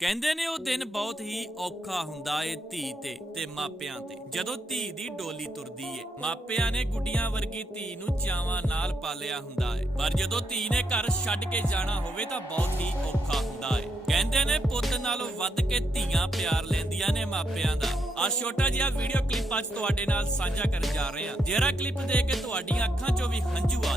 ਕਹਿੰਦੇ ਨੇ ਉਹ ਦਿਨ ਬਹੁਤ ਹੀ ਔਖਾ ਹੁੰਦਾ ਏ ਧੀ ਤੇ ਤੇ ਮਾਪਿਆਂ ਤੇ। ਜਦੋਂ ਧੀ ਦੀ ਡੋਲੀ ਤੁਰਦੀ ਏ, ਮਾਪਿਆਂ ਨੇ ਗੁੱਡੀਆਂ ਵਰਗੀ ਧੀ ਨੂੰ ਚਾਵਾਂ ਨਾਲ ਪਾਲਿਆ ਹੁੰਦਾ ਏ। ਪਰ ਜਦੋਂ ਧੀ ਨੇ ਘਰ ਛੱਡ ਕੇ ਜਾਣਾ ਹੋਵੇ ਤਾਂ ਬਹੁਤ ਹੀ ਔਖਾ ਹੁੰਦਾ ਏ। ਕਹਿੰਦੇ ਨੇ ਪੁੱਤ ਨਾਲੋਂ ਵੱਧ ਕੇ ਧੀਆਂ ਪਿਆਰ ਲੈਂਦੀਆਂ ਨੇ ਮਾਪਿਆਂ ਦਾ। ਆ ਛੋਟਾ ਜਿਹਾ ਵੀਡੀਓ ਕਲਿੱਪ ਅੱਜ ਤੁਹਾਡੇ ਨਾਲ ਸਾਂਝਾ ਕਰਨ ਜਾ ਰਹੇ ਹਾਂ। ਜਿਹੜਾ ਕਲਿੱਪ ਦੇਖ ਕੇ ਤੁਹਾਡੀਆਂ ਅੱਖਾਂ 'ਚੋਂ ਵੀ ਹੰਝੂ ਆ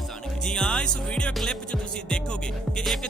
ਜਾਣਗੇ। ਜੀ ਹਾਂ, ਇਸ ਵੀਡੀਓ ਕਲਿੱਪ 'ਚ ਤੁਸੀਂ ਦੇਖੋਗੇ ਕਿ ਇੱਕ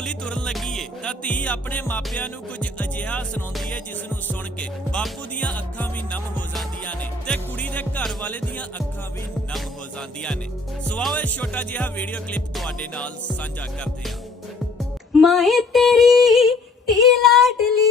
ਡੋਲੀ ਤੁਰਨ ਲੱਗੀ ਏ। ਤਾਂ ਧੀ ਆਪਣੇ ਮਾਪਿਆਂ ਨੂੰ ਕੁਝ ਅਜਿਹਾ ਸੁਣਾਉਂਦੀ ਏ ਜਿਸ ਨੂੰ ਸੁਣ ਕੇ ਬਾਪੂ ਦੀਆਂ ਅੱਖਾਂ ਵੀ ਨਮ ਹੋ ਜਾਂਦੀਆਂ ਨੇ ਤੇ ਕੁੜੀ ਦੇ ਘਰ ਵਾਲੇ ਦੀਆਂ ਅੱਖਾਂ ਵੀ ਨਮ ਹੋ ਜਾਂਦੀਆਂ ਨੇ। ਸੋ ਆਓ ਇਹ ਛੋਟਾ ਜਿਹਾ ਵੀਡੀਓ ਕਲਿੱਪ ਤੁਹਾਡੇ ਨਾਲ ਸਾਂਝਾ ਕਰਦੇ ਹਾਂ। ਮਾਏ ਤੇਰੀ ਤੀ ਲਾਡਲੀ।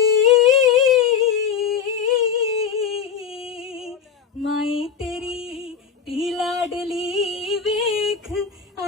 ਮਾਏ ਤੇਰੀ ਤੀ ਲਾਡਲੀ ਵੇਖ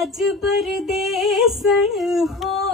ਅੱਜ ਬਰਦੇਸਣ ਹੋਈ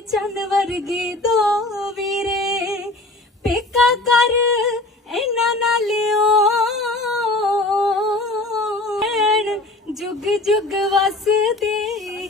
ਮੇਰੇ ਚੰਨ ਵਰਗੇ ਦੋ ਵੀਰੇ। ਪੇਕਾ ਕਰ, ਇਹਨਾਂ ਨਾਲ ਲਿਓ। ਜੁਗ ਜੁਗ ਵਸਦੇ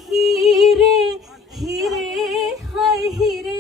ਹੀਰੇ। ਹੀਰੇ, ਹਾਏ ਹੀਰੇ,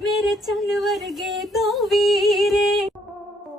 ਮੇਰੇ ਚੰਨ ਵਰਗੇ ਦੋ ਵੀਰੇ।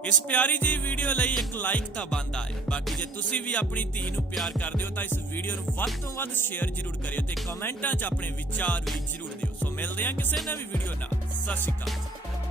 ਇਸ ਪਿਆਰੀ ਜੀ ਵੀਡੀਓ ਲਈ ਇੱਕ ਲਾਈਕ ਤਾਂ ਬਣਦਾ ਹੈ ਬਾਕੀ ਜੇ ਤੁਸੀਂ ਵੀ ਆਪਣੀ ਧੀ ਨੂੰ ਪਿਆਰ ਕਰਦੇ ਹੋ ਤਾਂ ਇਸ ਵੀਡੀਓ ਨੂੰ ਵੱਧ ਤੋਂ ਵੱਧ ਸ਼ੇਅਰ ਜ਼ਰੂਰ ਕਰਿਓ ਤੇ ਕਮੈਂਟਾਂ 'ਚ ਆਪਣੇ ਵਿਚਾਰ ਵੀ ਜ਼ਰੂਰ ਦਿਓ। ਸੋ ਮਿਲਦੇ ਹਾਂ ਕਿਸੇ ਨਵੀਂ ਵੀਡੀਓ ਨਾਲ। ਸਤਿ ਸ਼੍ਰੀ ਅਕਾਲ।